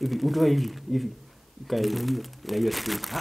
hivi utoe hivi hivi. Ikae hiyo hiyo space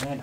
Sasa.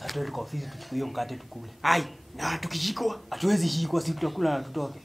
Sasa tuende kwa ofisi tuchukue hiyo mkate tukule. ai na tukishikwa Hatuwezi shikwa si tutakula na tutoke.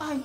ai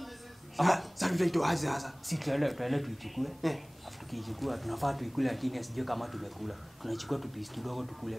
ama sasa tutaitoa aje sasa Si tuende tuende tuichukue. eh Afu tukiichukua tunafaa tuikule lakini asijue kama tumekula. Tunachukua tu piece kidogo tukule.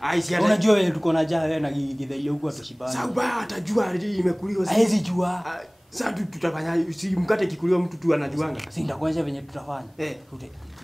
ai si Unajua wewe tuko na njaa wewe na gidhaile huko atashibana. sasa ubaya atajua imekuliwa Hawezi jua. Ah, sasa tutafanya si mkate kikuliwa mtu tu anajuanga Si nitakuonyesha venye tutafanya. Eh.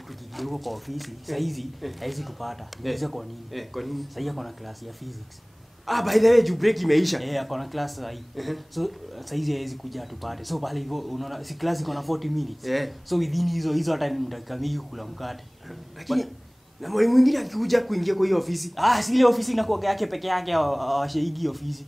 Tukiingia kwa ofisi saizi hizi kupata haizi tupata. Niulize kwa nini? eh kwa nini Sasa hii ako na class ya physics. ah by the way juu break imeisha Yeah, ako na class sasa hii. So sasa hizi haizi kuja tupate. So pale hivyo unaona si class iko na 40 minutes. Yeah. So within hizo hizo hata ni dakika mingi kula mkate. lakini na mwalimu mwingine akikuja kuingia kwa hiyo ofisi Ah, si ile ofisi inakuwa yake peke yake awashaigi ofisi.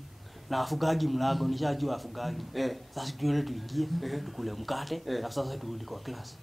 Na afugagi mlango, nishajua afugagi. Yeah. Sasa tuende tuingie, tukule mkate, na sasa turudi kwa class.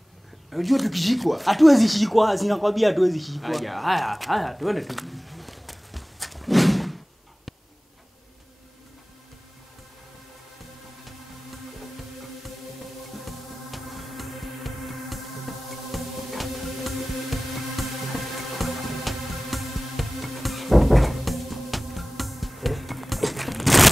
Unajua tukishikwa Hatuwezi shikwa, sinakwambia hatuwezi shikwa. haya haya haya tuende tu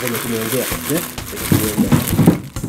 venye tumeongea eh? venye tumeongea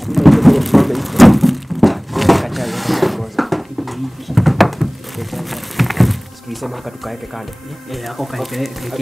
Unajua venye tumeongea hivo. Kacha yote ya kwanza. Tulisema haka tukaeke kando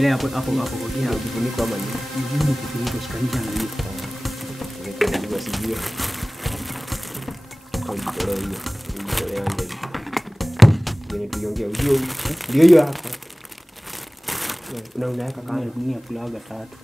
hapo hapo hapo hapo kifuniko ama nini? Mjini kifuniko shikanisha na hiyo. Ingekuwa sijui. Kwa hiyo. Jitoleo hiyo. Venye tuliongea ujue ndio hiyo hapo. na unaweka kando kulaga tatu.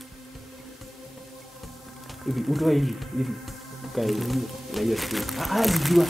hivi utoe hivi hivi. Kae na hiyo. Ah ah sijua.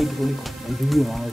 Kifuniko. Wapi? Hayo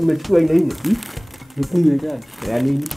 umechukua ile ile Nikunywe chai. Ya nini?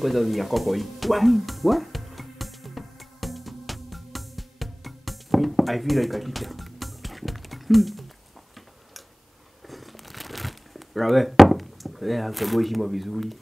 Kwanza ni ya koko hii. I feel like a teacher. Rawe. Lea hapo shimo vizuri.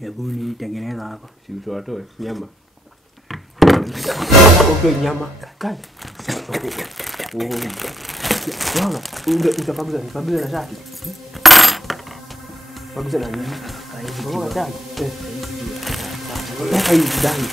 Hebu nitengeneza hapa. Si utoatoe nyama. Utoe nyama. Kai. Mama, utapaguza nipaguza na shati. Paguza na nini? Mama chai. Eh. Weka hii ndani.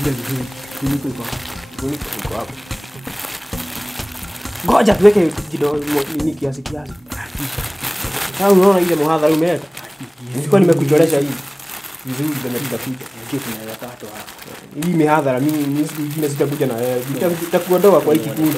Ndio vizuri. Funiko iko hapo. Funiko iko hapo. Ngoja tuweke kidogo nini kiasi kiasi. Sasa unaona ile muhadhara umeleta? sikuwa nimekuchoresha hii. Vizuri kwenye tutapita. Kitu tunaweza kato hapa. Hii mihadhara mimi mimi sitakuja na wewe. Nitakuondoa kwa hii kikundi.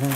What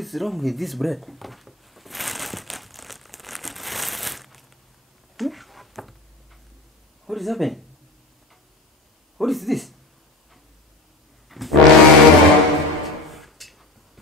is wrong with this bread? What is happening? What is this?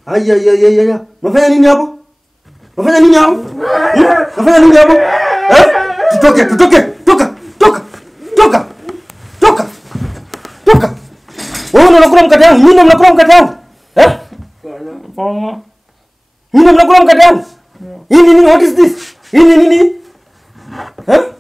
Ay, ay, ay, ay, ay. Unafanya nini hapo? Unafanya nini hapo? Unafanya nini hapo? Eh? Tutoke, tutoke, toka, toka, toka, toka, toka. Wewe unakula mkate wangu, nyinyi mnakula mkate wangu. Eh? Nyinyi ndo mnakula mkate wangu. Hii ni nini? What is this? Hii ni nini? Eh?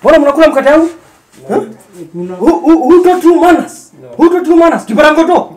Mbona mnakula mkate wangu? Huh? Who, who, who taught you manners? Kiparangoto.